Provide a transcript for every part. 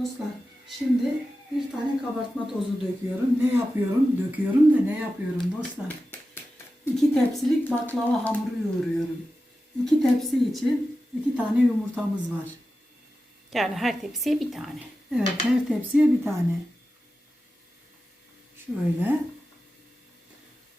Dostlar şimdi bir tane kabartma tozu döküyorum. Ne yapıyorum? Döküyorum da ne yapıyorum dostlar? İki tepsilik baklava hamuru yoğuruyorum. İki tepsi için iki tane yumurtamız var. Yani her tepsiye bir tane. Evet her tepsiye bir tane. Şöyle.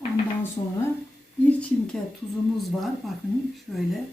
Ondan sonra bir çimke tuzumuz var. Bakın şöyle.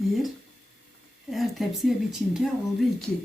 Bir. Her tepsiye bir çimke oldu iki.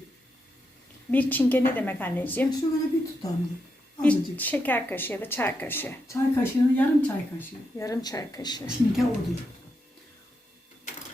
Bir çinge ne demek anneciğim? Şöyle bir tutalım. Bir Azıcık. şeker kaşığı ya da çay kaşığı. Çay kaşığını yarım çay kaşığı. Yarım çay kaşığı. Çimke odur.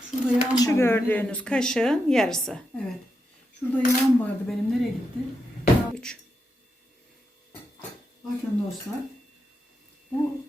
Şurada yağım Şu vardı. Nereye gördüğünüz gitti? kaşığın yarısı. Evet. Şurada yağım vardı benim. Nereye gitti? 3. Bakın dostlar. Bu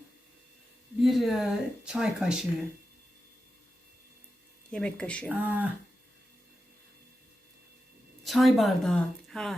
bir e, çay kaşığı. Yemek kaşığı. Aa, çay bardağı Ha.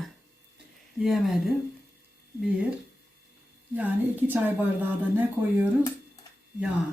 diyemedim. Bir. Yani iki çay bardağı da ne koyuyoruz? Yağ.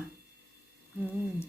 Hmm.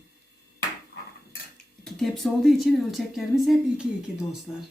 İki tepsi olduğu için ölçeklerimiz hep iki iki dostlar.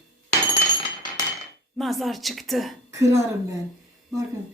Nazar çıktı. Kırarım ben. Bakın.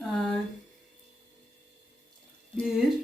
Ee, bir,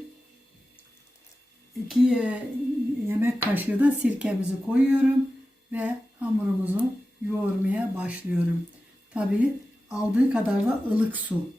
iki e, yemek kaşığı da sirkemizi koyuyorum ve hamurumuzu yoğurmaya başlıyorum. Tabii aldığı kadar da ılık su.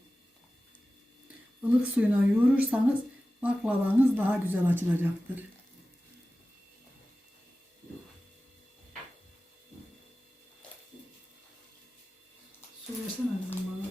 Ilık suyuna yoğurursanız baklavanız daha güzel açılacaktır. Su versene kızım bana.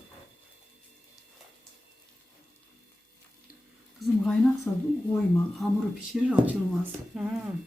Kızım kaynaksa koyma. Hamuru pişirir açılmaz. Hmm.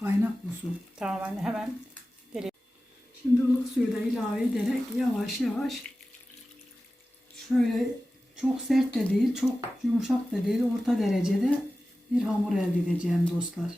Kaynak bu su. Tamam anne hemen. Şimdi ılık suyu da ilave ederek yavaş yavaş şöyle çok sert de değil, çok yumuşak da değil, orta derecede bir hamur elde edeceğim dostlar.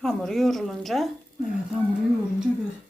Hamuru yoğrulunca Evet hamuru yoğurunca gö-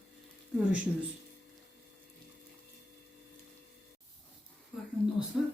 görüşürüz. Bakın dostlar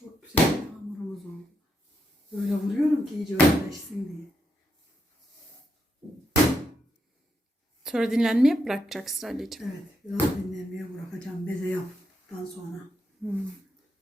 çok güzel bir hamurumuz oldu. Böyle vuruyorum ki iyice özleşsin diye. sonra dinlenmeye bırakacaksın anneciğim? Evet biraz dinlenmeye bırakacağım beze yaptıktan sonra.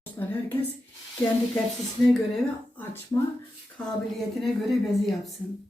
Dostlar herkes kendi tepsisine göre ve açma kabiliyetine göre bezi yapsın.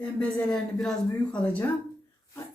Ben bezelerini biraz büyük alacağım.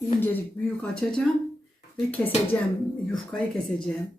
incecik büyük açacağım ve keseceğim. Yufkayı keseceğim.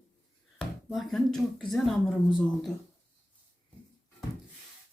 Bakın çok güzel hamurumuz oldu.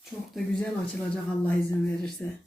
Çok da güzel açılacak Allah izin verirse.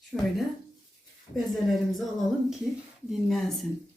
Şöyle bezelerimizi alalım ki dinlensin.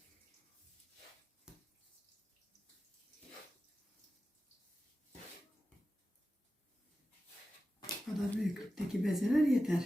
Bu kadar büyüklükteki bezeler yeter.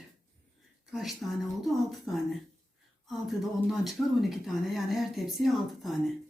Kaç tane oldu? 6 tane. 6 da ondan çıkar 12 tane. Yani her tepsiye 6 tane.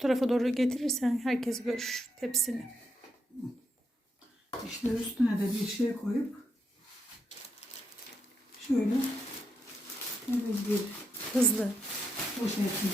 Tarafa doğru getirirsen herkes görür tepsini. İşte üstüne de bir şey koyup şöyle temiz bir Hızlı. poşeti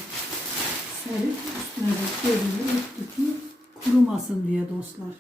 serip üstüne de örttük mü kurumasın diye dostlar.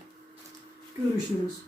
Görüşürüz.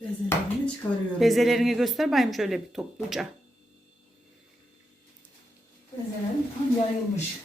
Bezelerini çıkarıyorum. Bezelerini göster bayım şöyle bir topluca. Bezelerim tam yayılmış.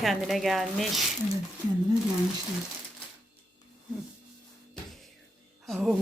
Kendine gelmiş. Evet kendine gelmişler. Oo.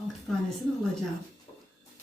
Altı tanesini alacağım.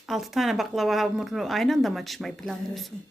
6 tane baklava hamurunu aynı anda mı açmayı planlıyorsun?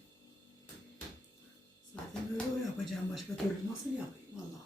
Zaten böyle o yapacağım. Başka türlü nasıl yapayım Allah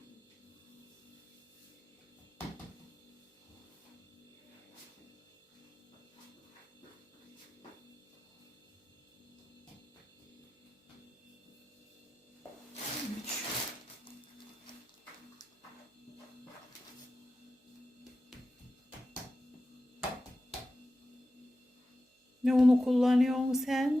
Ne onu kullanıyorsun sen?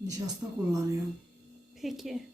Nişasta kullanıyorum. Peki.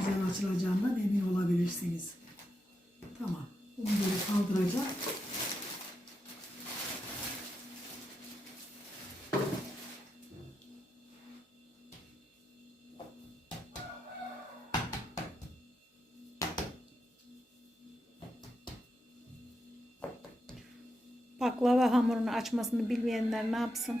Baklava hamurunu açmasını bilmeyenler ne yapsın?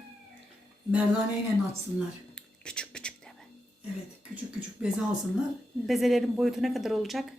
Merdaneyle açsınlar. Küçük küçük deme. Evet, küçük küçük beze alsınlar. Bezelerin boyutu ne kadar olacak?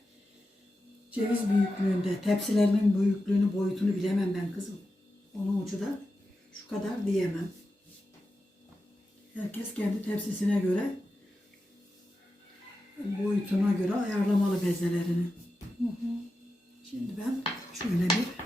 Ceviz büyüklüğünde, tepsilerinin büyüklüğünü, boyutunu bilemem ben kızım. Onun ucu da şu kadar diyemem. Herkes kendi tepsisine göre, boyutuna göre ayarlamalı bezelerini. Şimdi ben şöyle bir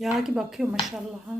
Yağ gibi akıyor maşallah. Ha.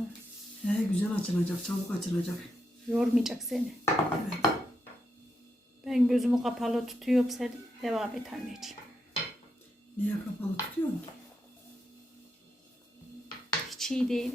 he, güzel açılacak, çabuk açılacak. Yormayacak seni. Evet. Ben gözümü kapalı tutuyorum sen devam et anneciğim. Niye kapalı tutuyorsun? Hiç iyi değil.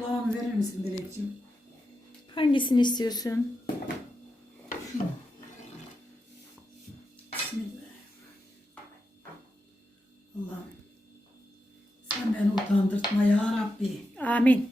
Oklavamı verir misin Dilekciğim? Hangisini istiyorsun? Şunu. Allah'ım. Sen beni utandırtma ya Rabbi. Amin.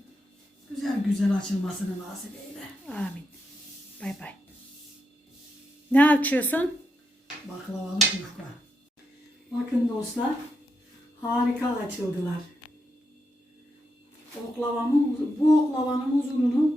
Güzel güzel açılmasını nasip eyle. Amin. Bay bay. Ne açıyorsun? Baklavalı yufka. Bakın dostlar. Harika açıldılar. Oklavamın, bu oklavanın uzununu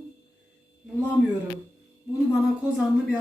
bulamıyorum. Bunu bana Kozanlı bir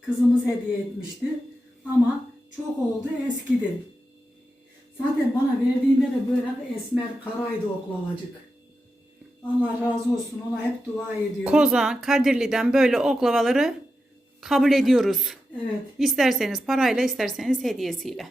kızımız hediye etmişti. Ama çok oldu eskidi. Zaten bana verdiğinde de böyle esmer karaydı oklavacık. Allah razı olsun ona hep dua ediyorum. Kozan, Kadirli'den böyle oklavaları kabul ediyoruz. evet. İsterseniz parayla isterseniz hediyesiyle.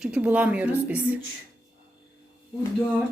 Çünkü bulamıyoruz biz. 3 Bu 4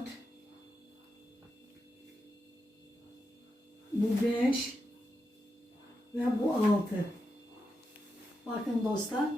Bu 5 ve bu 6 Bakın dostlar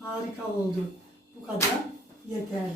harika oldu. Bu kadar yeterli.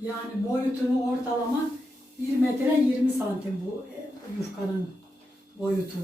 Yani boyutunu ortalama 1 metre 20 santim bu e, yufkanın boyutu.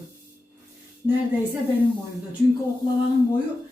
Neredeyse benim boyumda. Çünkü oklavanın boyu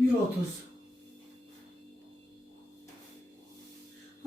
1.30.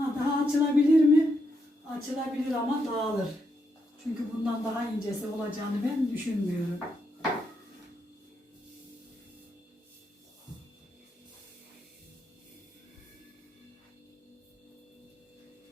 Ha, daha açılabilir mi? Açılabilir ama dağılır. Çünkü bundan daha incesi olacağını ben düşünmüyorum.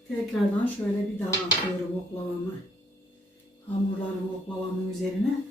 Tekrardan şöyle bir daha atıyorum oklavamı. Hamurlarımı oklavamın üzerine.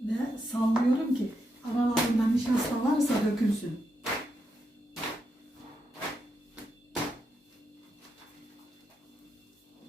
Ve sallıyorum ki aralarında nişasta varsa dökülsün.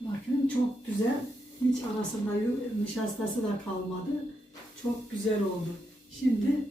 Bakın çok güzel. Hiç arasında nişastası da kalmadı. Çok güzel oldu. Şimdi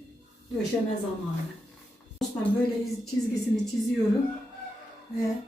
döşeme zamanı. Dostlar böyle iz- çizgisini çiziyorum ve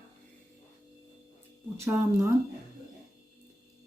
bıçağımla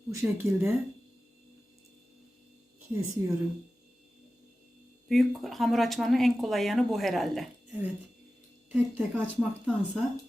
bu şekilde kesiyorum. Büyük hamur açmanın en kolay yanı bu herhalde. Evet. Tek tek açmaktansa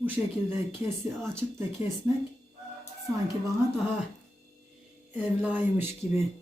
bu şekilde kesi açıp da kesmek sanki bana daha evlaymış gibi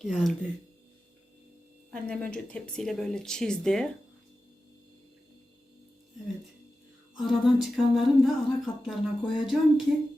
geldi. Annem önce tepsiyle böyle çizdi. Evet. Aradan çıkanların da ara katlarına koyacağım ki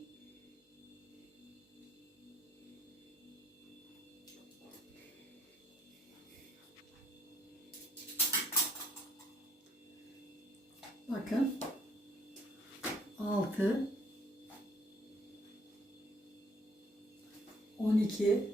6 12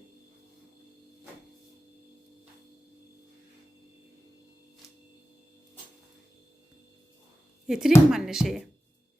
Getireyim mi anne şeyi?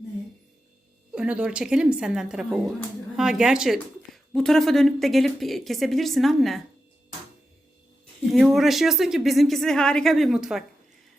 ne? Öne doğru çekelim mi senden tarafa? Hayır, hayır, hayır. Ha gerçi bu tarafa dönüp de gelip kesebilirsin anne. Niye uğraşıyorsun ki? Bizimkisi harika bir mutfak.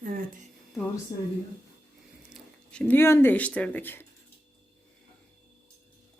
Evet, doğru söylüyor. Şimdi yön değiştirdik.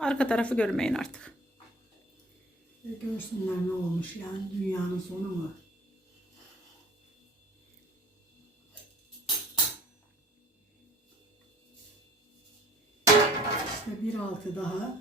Arka tarafı görmeyin artık. E, görsünler ne olmuş yani dünyanın sonu mu? İşte bir altı daha.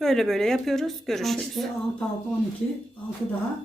Böyle böyle yapıyoruz. Görüşürüz. Kaçtı? 6 6 12. 6 daha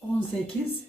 18.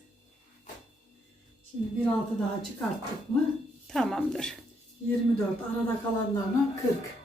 Şimdi bir altı daha çıkarttık mı? Tamamdır. 24. Arada kalanlarla 40.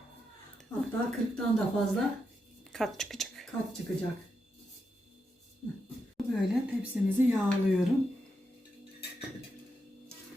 Hatta 40'tan da fazla Kat çıkacak. kat çıkacak. Böyle tepsimizi yağlıyorum.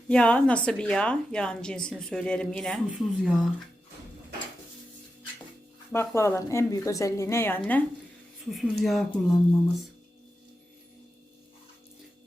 Yağ nasıl bir yağ? Yağın cinsini söyleyelim yine. Susuz yağ. Baklavaların en büyük özelliği ne anne? Susuz yağ kullanmamız.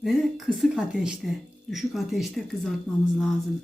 Ve kısık ateşte, düşük ateşte kızartmamız lazım.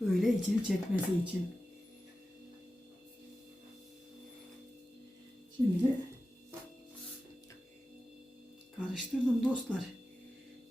Böyle içini çekmesi için. Şimdi karıştırdım dostlar.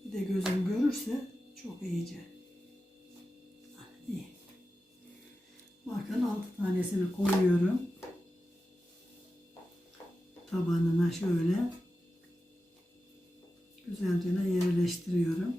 Bir de gözüm görürse çok iyice. İyi. Bakın altı tanesini koyuyorum tabanına şöyle güzelce yerleştiriyorum.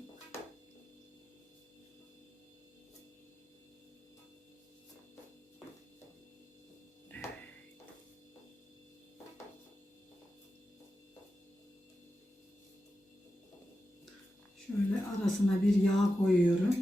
Arasına bir yağ koyuyorum.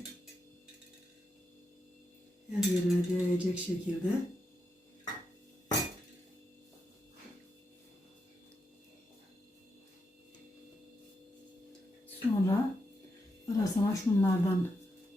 Her yerine değecek şekilde. Sonra arasına şunlardan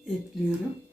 ekliyorum.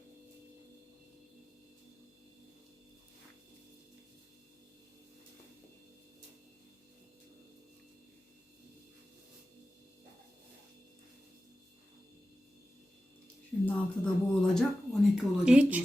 İç.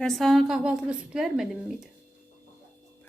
Ben sana kahvaltıda süt vermedim miydi?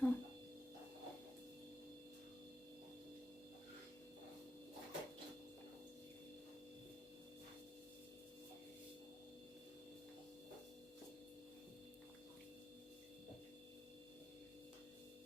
Ha.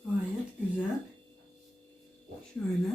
Gayet güzel. Şöyle.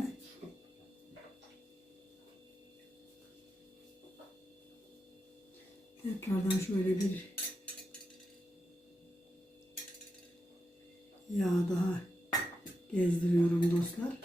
Tekrardan şöyle bir yağ daha gezdiriyorum dostlar.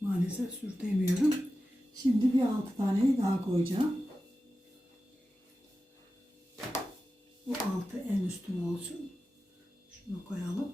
Maalesef sürtemiyorum. Şimdi bir altı taneyi daha koyacağım. Bu altı en üstüm olsun. Şunu koyalım.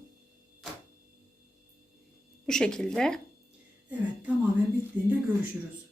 Bu şekilde. Evet tamamen bittiğinde görüşürüz.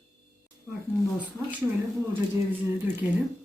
Bakın dostlar şöyle bolca cevizini dökelim.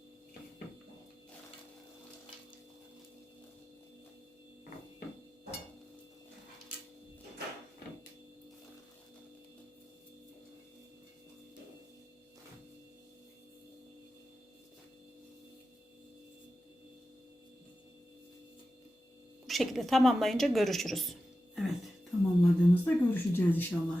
şekilde tamamlayınca görüşürüz. Evet tamamladığımızda görüşeceğiz inşallah.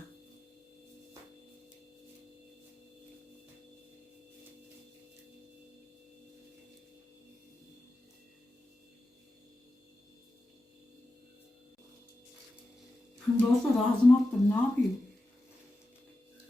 Dostlar ağzıma attım ne yapayım?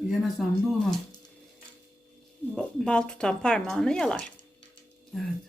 Yemesem de olmaz. Ba- Bal tutan parmağını yalar. Evet.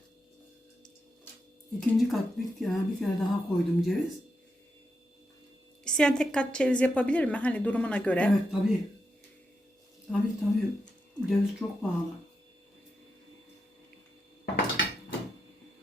İkinci kat bir kere, bir kere daha koydum ceviz. İsteyen tek kat ceviz yapabilir mi? Hani durumuna göre. Evet tabii. Tabii tabii. Ceviz çok pahalı.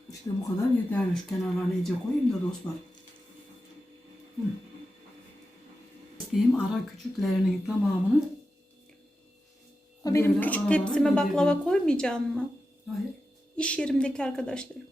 İşte bu kadar yeterli. Şu kenarlarına iyice koyayım da dostlar. Hı. Diyeyim ara küçüklerinin tamamını Ama benim küçük aralara tepsime baklava yedirdim. koymayacaksın mı? Hayır. İş yerimdeki arkadaşlarım.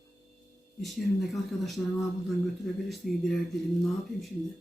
İş yerimdeki arkadaşlarıma buradan götürebilirsin birer dilim. Ne yapayım şimdi?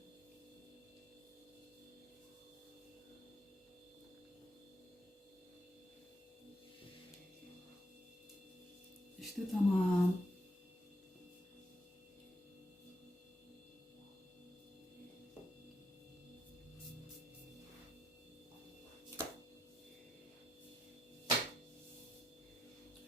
İşte tamam.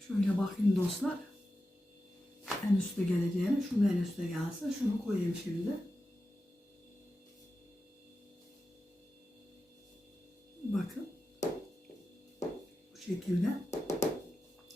Şöyle bakayım dostlar. En üstte geleceğini, şunu en üstte gelsin. Şunu koyayım şimdi. Bakın. Bu şekilde.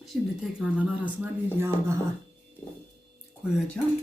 Şimdi tekrardan arasına bir yağ daha koyacağım.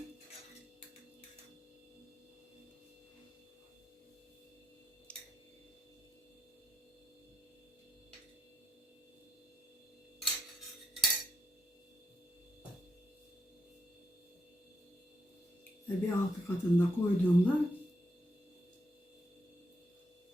Ve bir altı katında koyduğumda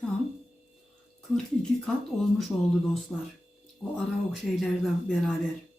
tam 42 kat olmuş oldu dostlar. O ara o şeylerle beraber.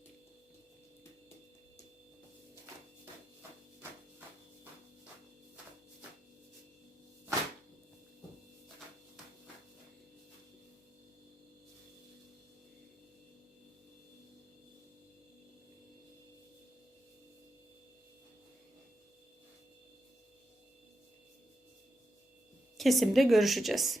Kesimde görüşeceğiz.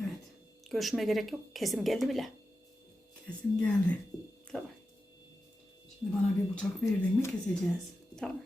Evet. Görüşmeye gerek yok. Kesim geldi bile. Kesim geldi. Tamam. Şimdi bana bir bıçak verdin mi keseceğiz. Tamam.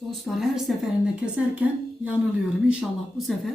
Dostlar her seferinde keserken yanılıyorum. İnşallah bu sefer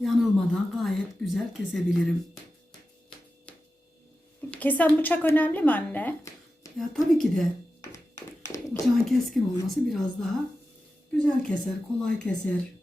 yanılmadan gayet güzel kesebilirim. Kesen bıçak önemli mi anne? Ya tabii ki de bıçağın keskin olması biraz daha güzel keser, kolay keser.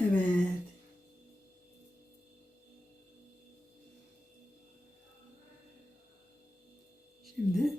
Evet. Şimdi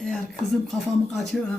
Eğer kızım kafamı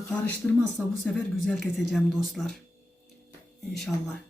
karıştırmazsa bu sefer güzel keseceğim dostlar. İnşallah.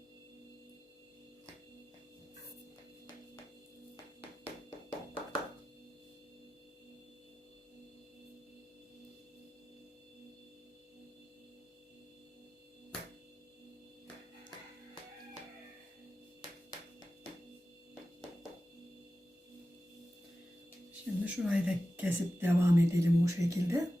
Şimdi şurayı da kesip devam edelim bu şekilde.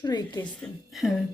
Şurayı kestim. Evet.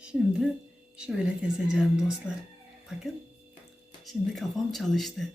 Şimdi Şöyle keseceğim dostlar. Bakın. Şimdi kafam çalıştı.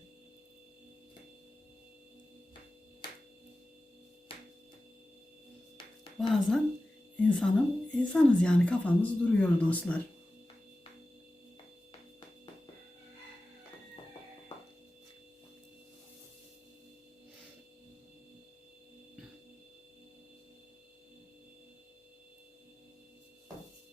Bazen insanın, insanız yani kafamız duruyor dostlar.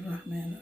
Bismillahirrahmanirrahim.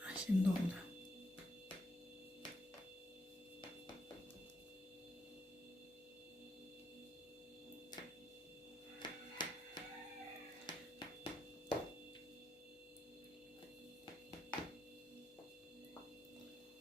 Ha, Şimdi oldu.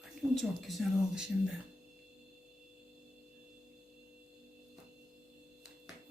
Bakın çok güzel oldu şimdi.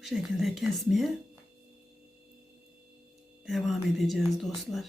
Bu şekilde kesmeye devam edeceğiz dostlar.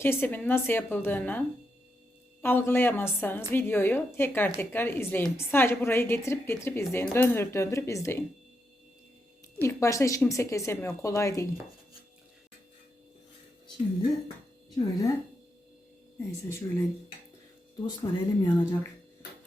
Kesimin nasıl yapıldığını algılayamazsanız videoyu tekrar tekrar izleyin. Sadece burayı getirip getirip izleyin. Döndürüp döndürüp izleyin. İlk başta hiç kimse kesemiyor. Kolay değil. Şimdi şöyle neyse şöyle dostlar elim yanacak.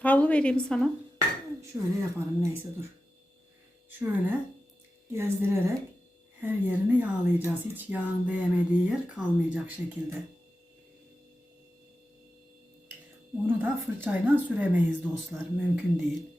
Havlu vereyim sana. Şöyle yaparım neyse dur. Şöyle gezdirerek her yerini yağlayacağız. Hiç yağın değmediği yer kalmayacak şekilde. Bunu da fırçayla süremeyiz dostlar. Mümkün değil.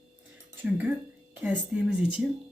Çünkü kestiğimiz için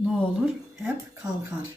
ne olur hep kalkar.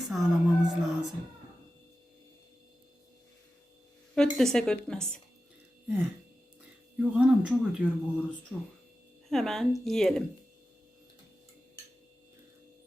Sağlamamız lazım. Öt desek ötmez. Eh. Yok hanım çok ötüyor bu horoz çok. Hemen yiyelim.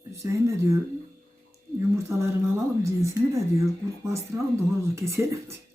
Hüseyin de diyor yumurtalarını alalım cinsini de diyor kuruk bastıralım da horozu keselim diyor.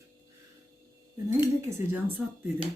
Ben elle keseceğim sat dedi.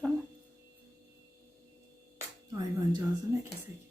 Tamam. Hayvancağızı ne kesek.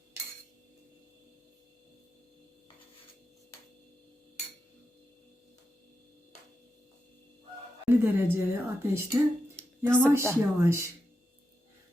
50 dereceli ateşte yavaş Kısıkta. yavaş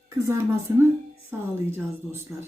kızarmasını sağlayacağız dostlar.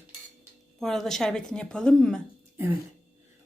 Bu arada şerbetini yapalım mı? Evet.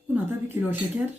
Buna da bir kilo şeker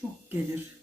çok gelir.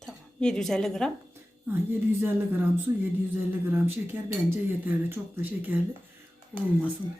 Tamam. 750 gram. Ha, 750 gram su, 750 gram şeker bence yeterli. Çok da şekerli olmasın.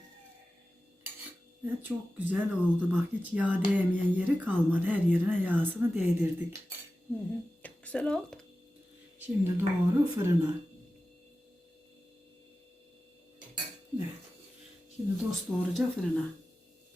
Ve çok güzel oldu. Bak hiç yağ değmeyen yeri kalmadı. Her yerine yağsını değdirdik. Hı hı. Çok güzel oldu. Şimdi doğru fırına. Evet. Şimdi dost doğruca fırına.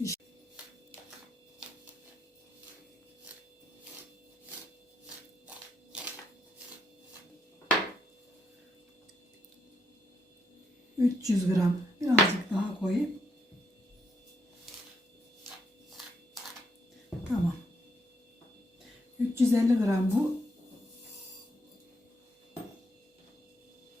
Piş- ...300 gram birazcık daha koyayım. Tamam. 350 gram bu.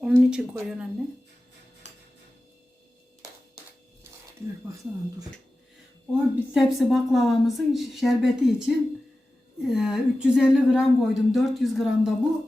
Onun için koyuyorsun anne. Dur baksana dur. O bir tepsi baklavamızın şerbeti için e, 350 gram koydum. 400 gram da bu.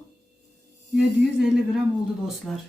750 gram oldu dostlar.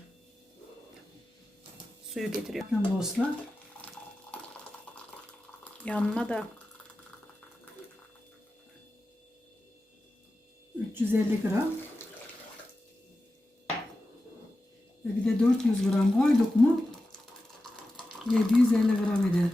Suyu getiriyor. Bakın dostlar. Yanma da. 350 gram. Ve bir de 400 gram koyduk mu 750 gram eder.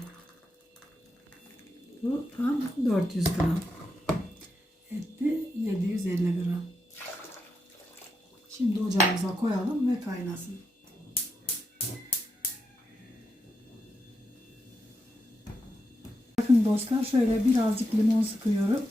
Bu tam 400 gram. Etti 750 gram. Şimdi ocağımıza koyalım ve kaynasın. Bakın dostlar şöyle birazcık limon sıkıyorum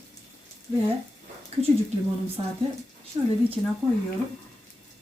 ve küçücük limonum zaten şöyle de içine koyuyorum.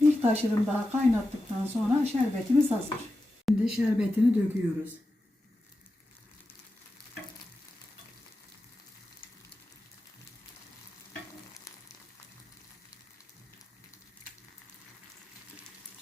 Bir taşırım daha kaynattıktan sonra şerbetimiz hazır. Şimdi şerbetini döküyoruz.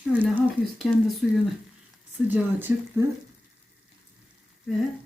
Şöyle hafif kendi suyunu sıcağı çıktı ve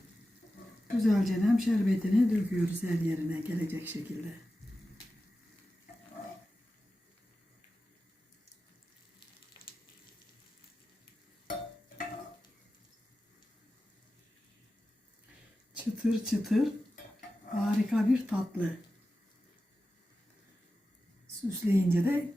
güzelce hem şerbetini döküyoruz her yerine gelecek şekilde. Çıtır çıtır harika bir tatlı. Süsleyince de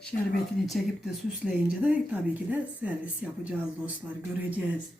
şerbetini çekip de süsleyince de tabii ki de servis yapacağız dostlar. Göreceğiz.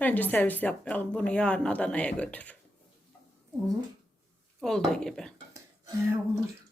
Bence servis yapmayalım. Bunu yarın Adana'ya götür. Olur. Olduğu gibi. He olur.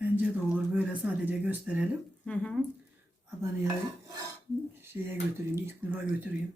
Bence de olur. Böyle sadece gösterelim. Hı hı. Adana'ya şeye götüreyim. İlknur'a götüreyim.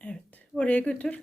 Evet. Oraya götür.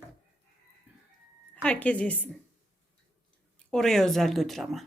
Herkes yesin. Oraya özel götür ama.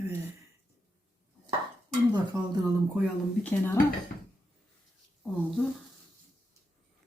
Evet. Onu da kaldıralım koyalım bir kenara. Oldu.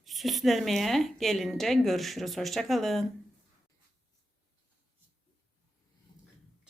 Süslemeye gelince görüşürüz. Hoşçakalın.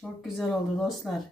Çok güzel oldu dostlar.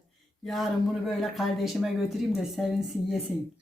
Yarın bunu böyle kardeşime götüreyim de sevinsin yesin.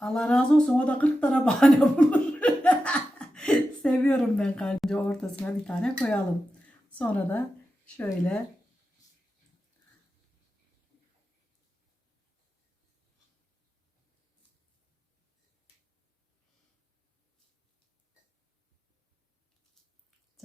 Allah razı olsun o da 40 tane bahane bulur. Seviyorum ben kardeşi ortasına bir tane koyalım. Sonra da şöyle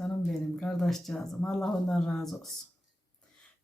Canım benim kardeşcağızım. Allah ondan razı olsun.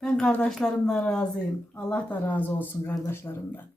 Ben kardeşlerimden razıyım. Allah da razı olsun kardeşlerimden.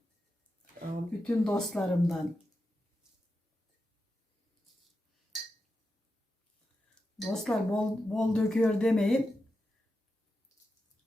Bütün dostlarımdan. Dostlar bol bol döküyor demeyin.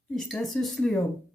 İşte süslüyorum.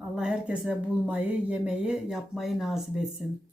Allah herkese bulmayı, yemeyi, yapmayı nasip etsin.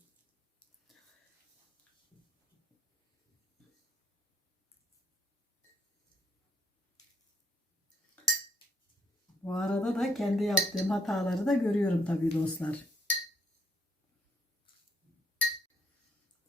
Bu arada da kendi yaptığım hataları da görüyorum tabii dostlar.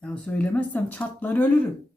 Ya söylemezsem çatlar ölürüm.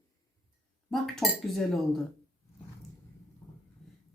Bak çok güzel oldu.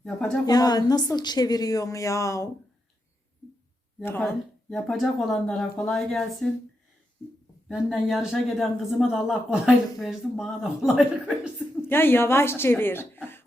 Yapacak olan Ya nasıl çeviriyorsun ya? yapa- Tamam. yapacak olanlara kolay gelsin. Benden yarışa giden kızıma da Allah kolaylık versin, bana da kolaylık versin. Ya yavaş çevir.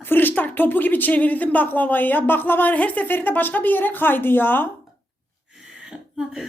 Fırıştak topu gibi çevirdin baklavayı ya. Baklava her seferinde başka bir yere kaydı ya.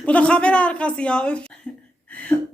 Bu da kamera arkası ya. Öf.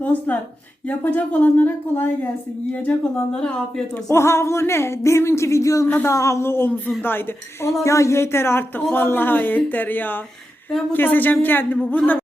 Dostlar, yapacak olanlara kolay gelsin, yiyecek olanlara afiyet olsun. O havlu ne? Deminki videomda da havlu omzundaydı. Olabilir. Ya yeter artık. Olabilir. Vallahi yeter ya. Ben bu Keseceğim tatlıyı- kendimi. Bunda